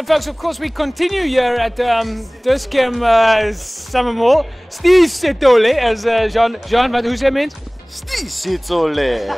Right, folks, of course, we continue here at um, Dischem uh, Summer Mall. Steve Sithole, as uh, Jean, Jean van Hoese meant. Sti Sithole.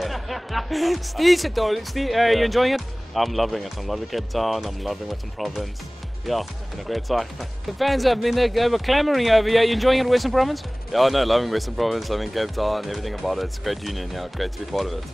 Steve Sithole. Steve, uh, you enjoying it? I'm loving it. I'm loving Cape Town. I'm loving Western Province. Yeah, been a great time. The fans have been, they were clamoring over you. You enjoying it, Western Province? Yeah, no, loving Western Province, loving Cape Town, everything about it. It's a great union, yeah, great to be part of it.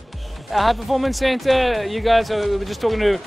Uh, High Performance Center, you guys, are, we were just talking to,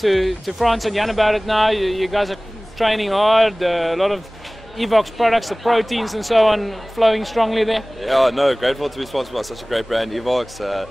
to, to France and Jan about it now. You, you guys are training hard, uh, a lot of Evox products, the proteins and so on, flowing strongly there. Yeah, no, grateful to be sponsored by such a great brand, Evox. Uh,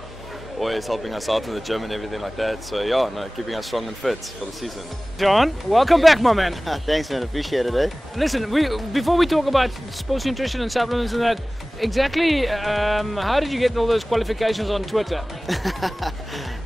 always helping us out in the gym and everything like that. So yeah, no, keeping us strong and fit for the season. John, welcome back, my man. Thanks, man. Appreciate it, eh? Listen, we before we talk about sports nutrition and supplements and that, exactly um, how did you get all those qualifications on Twitter?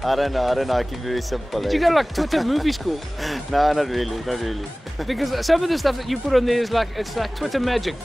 I don't know. I don't know. I keep it very simple. Did eh? you go to like Twitter movie school? no, not really. Not really. Because some of the stuff that you put on there is like it's like Twitter magic.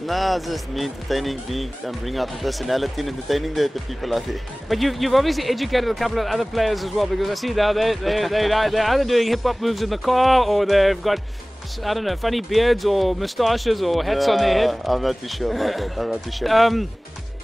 No, it's just me entertaining, being, um, bringing out the personality and entertaining the, the people out there. But you've, you've obviously educated a couple of other players as well because I see now they they they they're either doing hip hop moves in the car or they've got I don't know funny beards or moustaches or hats on their head. I'm not too sure about that. I'm not too sure. Um,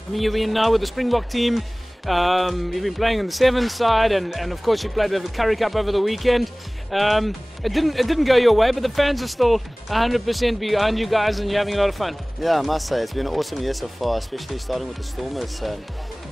I mean, you've been now with the Springbok team. Um, you've been playing on the seventh side, and, and of course you played the Currie Cup over the weekend. Um, it didn't it didn't go your way, but the fans are still 100% behind you guys, and you're having a lot of fun. yeah, I must say it's been an awesome year so far, especially starting with the Stormers, um,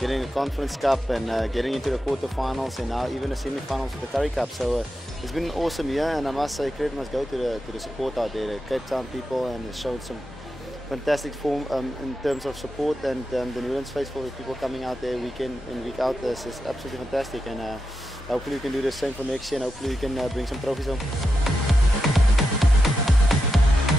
getting the Conference Cup and uh, getting into the quarterfinals, and now even the semi-finals with the Currie Cup. So. Uh, it's been an awesome year, and I must say credit must go to the to the support out there, the Cape Town people, and shown some fantastic form um, in terms of support and um, the Newlands faithful the people coming out there week in and week out. This is absolutely fantastic, and uh, hopefully we can do the same for next year, and hopefully we can uh, bring some trophies home.